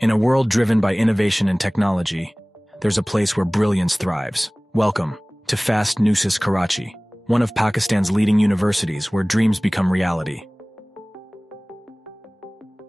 In a world driven by innovation and technology, there's a place where brilliance thrives. Welcome to Fast NUCES Karachi, one of Pakistan's leading universities where dreams become reality.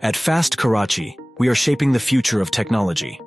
At Fast Karachi, we are shaping the future of technology.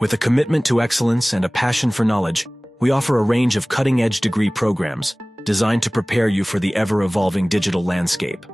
With a commitment to excellence and a passion for knowledge, we offer a range of cutting-edge degree programs designed to prepare you for the ever-evolving digital landscape.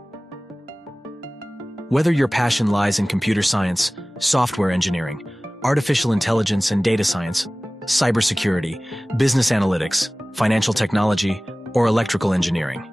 Whether your passion lies in computer science, software engineering, artificial intelligence and data science, cybersecurity, business analytics, financial technology, or electrical engineering,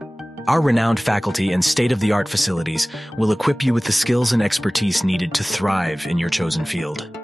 our renowned faculty and state-of-the-art facilities will equip you with the skills and expertise needed to thrive in your chosen field.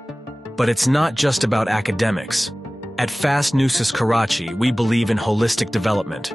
But it's not just about academics. At Fast NUCES Karachi, we believe in holistic development.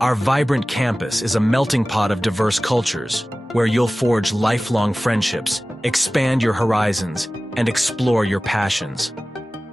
Our vibrant campus is a melting pot of diverse cultures, where you'll forge lifelong friendships, expand your horizons, and explore your passions.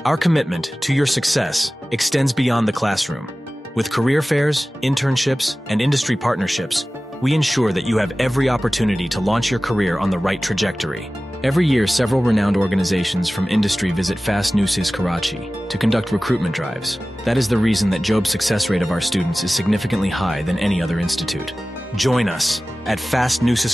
Our commitment to your success extends beyond the classroom. With career fairs, internships, and industry partnerships, we ensure that you have every opportunity to launch your career on the right trajectory. Every year, several renowned organizations from industry visit Fast NUCES Karachi to conduct recruitment drives. That is the reason that Job's success rate of our students is significantly high than any other institute. Join us at Fast NUCES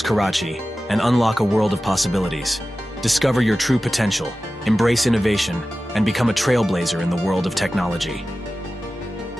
Karachi and unlock a world of possibilities. Discover your true potential, embrace innovation, and become a trailblazer in the world of technology.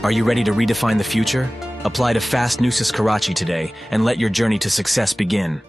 Are you ready to redefine the future? Apply to Fast NUCES Karachi today and let your journey to success begin.